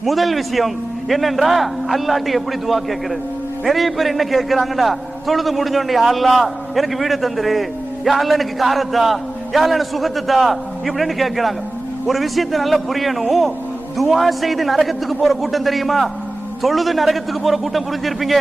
முதல் விஷயம் என்னன்றா அல்லாட்டி எப்படி துவா கேட்கறது நிறைய பேர் என்ன கேட்கிறாங்கடா தொழுது முடிஞ்சோடனே யாழ்லா எனக்கு வீடு தந்துரு. யாழ்ல எனக்கு காரத்தா யாழ்ல எனக்கு சுகத்தா இப்படின்னு கேட்கிறாங்க ஒரு விஷயத்தை நல்லா புரியணும். துவா செய்து நரகத்துக்கு போற கூட்டம் தெரியுமா? தொழுது நரகத்துக்கு போற கூட்டம் புரிஞ்சிருப்பீங்க.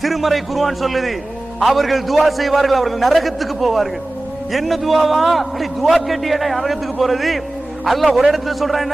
திருமறை குருவான் சொல்லுது அவர்கள் துவா செய்வார்கள் அவர்கள் நரகத்துக்கு போவார்கள். என்ன துவாவா? அப்படி துவா கேட்டியடா நரகத்துக்கு போறது? அல்ல ஒரு இடத்துல சொல்றேன்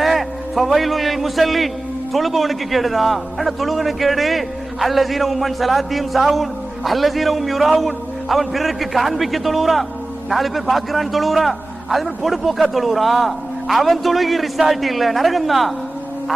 முசல்லி. தொழுபவனுக்கு கேடுதான் ஆனா தொழுகனு கேடு? அல்லசீன உம்மன் சலாத்தியும் சாவுன் அல்லசீனவும் யுராவுன். அவன் பிறருக்கு காண்பிக்க தொழுகிறான் நாலு பேர் பாக்குறான் தொழுகிறான் அது மாதிரி பொடுப்போக்கா தொழுகிறான் அவன் தொழுகி ரிசால்ட் இல்ல நரகம் தான்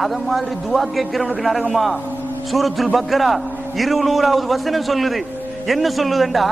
அத மாதிரி துவா கேட்கிறவனுக்கு நரகமா? சூரத்துல் பக்கரா இருநூறாவது வசனம் சொல்லுது. என்ன சொல்லுதுண்டா?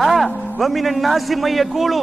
வமினன் நாசி மைய கூழு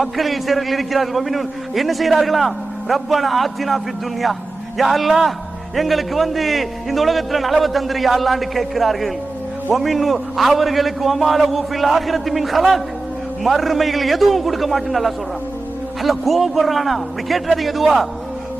மக்களில் சிலர்கள் இருக்கிறார்கள். வமினன் என்ன செய்யறார்களா ரப்பான ஆத்தினா ஃபித் துன்யா. யா அல்லாஹ் எங்களுக்கு வந்து இந்த உலகத்துல நலவ தந்திரி யா கேட்கிறார்கள்? அவர்களுக்கு ஒமால ஊஃபில் ஆகிரத்து மின் ஹலாக். மறுமைகள் எதுவும் கொடுக்க மாட்டேன்னு நல்லா சொல்றான். அல்ல கோபப்படுறானா அப்படி கேட்டுறாதீங்க துவா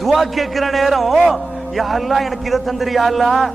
துவா கேட்கிற நேரம் யா எனக்கு இதை தந்துரு யா அல்லாஹ்.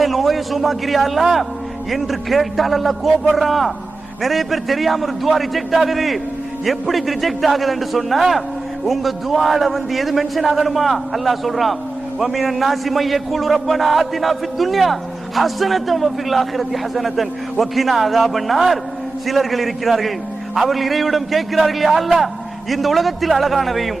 என் நோயை சுமாக்கிறியா அல்லாஹ். என்று கேட்டால் அல்ல கோபப்படுறான் நிறைய பேர் தெரியாம ஒரு துவா ரிஜெக்ட் ஆகுது. எப்படி ரிஜெக்ட் ஆகுதுன்னு சொன்னா உங்க துவால வந்து எது மென்ஷன் ஆகணுமா? அல்லாஹ் சொல்றான். ومن الناس من يقول ربنا آتنا في الدنيا حسنة وفي الآخرة حسنة وقنا عذاب النار சிலர்கள் இருக்கிறார்கள் அவர்கள் இறைவிடம் கேட்கிறார்கள் யா அல்லாஹ் இந்த உலகத்தில் அழகானவையும்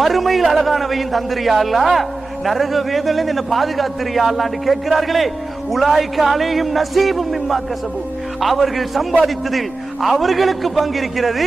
மறுமையில் அழகானவையும் தந்திரியா அல்லாஹ் நரக வேதனை என்ன பாதுகாத்திரியா அல்லான்னு கேட்கிறார்களே உலாய்க்க அலையும் நசீபும் மிம்மா கசபு அவர்கள் சம்பாதித்ததில் அவர்களுக்கு பங்கு இருக்கிறது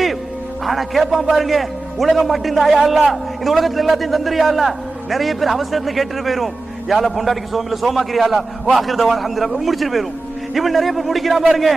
ஆனா கேட்பான் பாருங்க உலகம் மட்டும்தான் யா அல்லாஹ் இந்த உலகத்துல எல்லாத்தையும் தந்திரியா அல்லாஹ் நிறைய பேர் அவசரத்துல கேட்டுட்டு போயிரும். யால பொண்டாட்டிக்கு சோமில சோமாக்கிறியாலா ஓ அகிர்தவான் ஹம்துரா முடிச்சிட்டு போயிரும். இவன் நிறைய பேர் முடிக்கிறான் பாருங்க.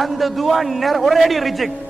அந்த துவா ஒரே ஒரேடி ரிஜெக்ட்